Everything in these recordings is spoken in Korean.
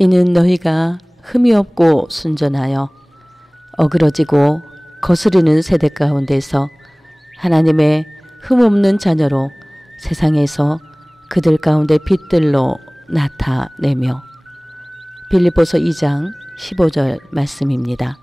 이는 너희가 흠이 없고 순전하여 어그러지고 거스르는 세대 가운데서 하나님의 흠없는 자녀로 세상에서 그들 가운데 빛들로 나타내며 빌립보서 2장 15절 말씀입니다.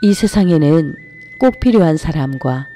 이 세상에는 꼭 필요한 사람과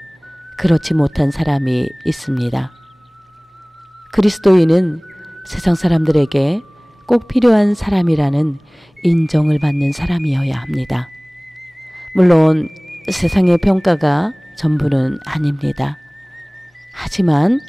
그렇지 못한 사람이 있습니다. 그리스도인은 세상 사람들에게 꼭 필요한 사람이라는 인정을 받는 사람이어야 합니다. 물론 세상의 평가가 전부는 아닙니다. 하지만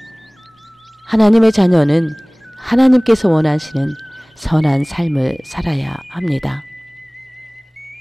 하나님의 자녀는 하나님께서 원하시는 선한 삶을 살아야 합니다.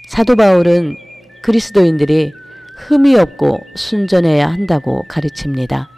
사도 바울은 그리스도인들이 흠이 없고 순전해야 한다고 가르칩니다.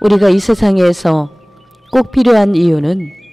우리가 이 세상에서 꼭 필요한 이유는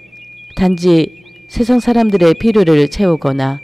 단지 세상 사람들의 필요를 채우거나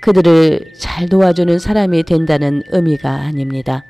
그들을 잘 도와주는 사람이 된다는 의미가 아닙니다.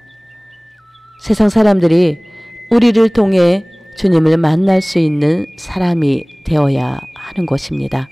세상 사람들이 우리를 통해 주님을 만날 수 있는 사람이 되어야 하는 것입니다.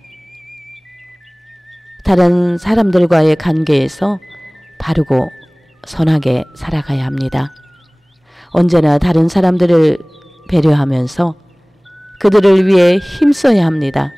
다른 사람들과의 관계에서 바르고 선하게 살아가야 합니다. 언제나 다른 사람들을 배려하면서 그들을 위해 힘써야 합니다.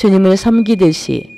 주님을 섬기듯이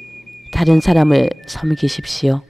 다른 사람을 섬기십시오.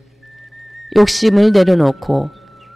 욕심을 내려놓고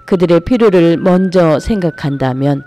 그들의 필요를 먼저 생각한다면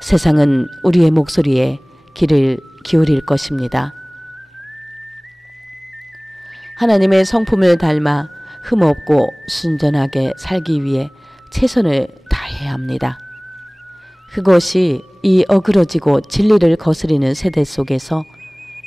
세상은 우리의 목소리에 귀를 기울일 것입니다. 하나님의 성품을 닮아 흠없고 순전하게 살기 위해 최선을 다해야 합니다. 그것이 이 어그러지고 진리를 거스리는 세대 속에서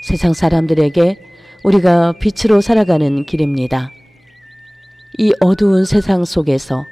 세상 사람들에게 우리가 빛으로 살아가는 길입니다. 이 어두운 세상 속에서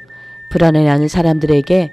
불안해하는 사람들에게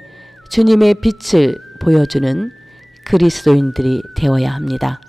주님의 빛을 보여주는 그리스도인들이 되어야 합니다.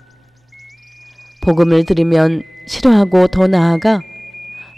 복음을 들으면 싫어하고 더 나아가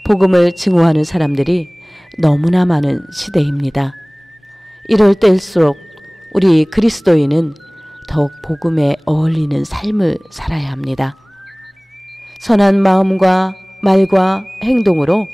복음을 증오하는 사람들이 너무나 많은 시대입니다. 이럴 때일수록 우리 그리스도인은 더욱 복음에 어울리는 삶을 살아야 합니다. 선한 마음과 말과 행동으로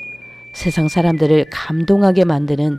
세상 사람들을 감동하게 만드는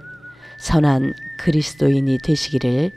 선한 그리스도인이 되시기를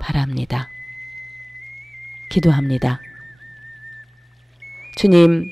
바랍니다. 기도합니다. 주님,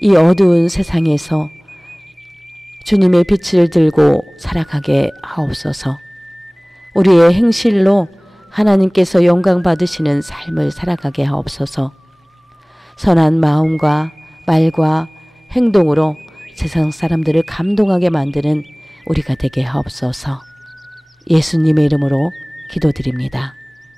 이 어두운 세상에서 주님의 빛을 들고 살아가게 하옵소서. 우리의 행실로 하나님께서 영광 받으시는 삶을 살아가게 하옵소서. 선한 마음과 말과 행동으로 세상 사람들을 감동하게 만드는 우리가 되게 하옵소서. 예수님의 이름으로 기도드립니다.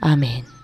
아멘.